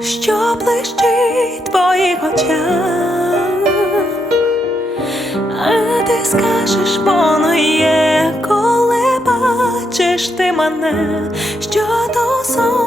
що блищить твоїх очах, а ти скажеш, воно є, коли бачиш ти мене, що то сонце,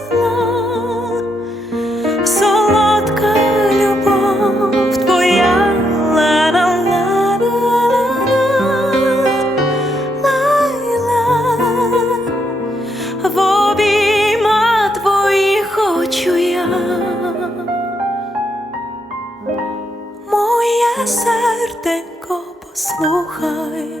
моє серденько, послухай,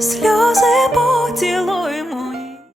сльози поцілуй